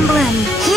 emblem.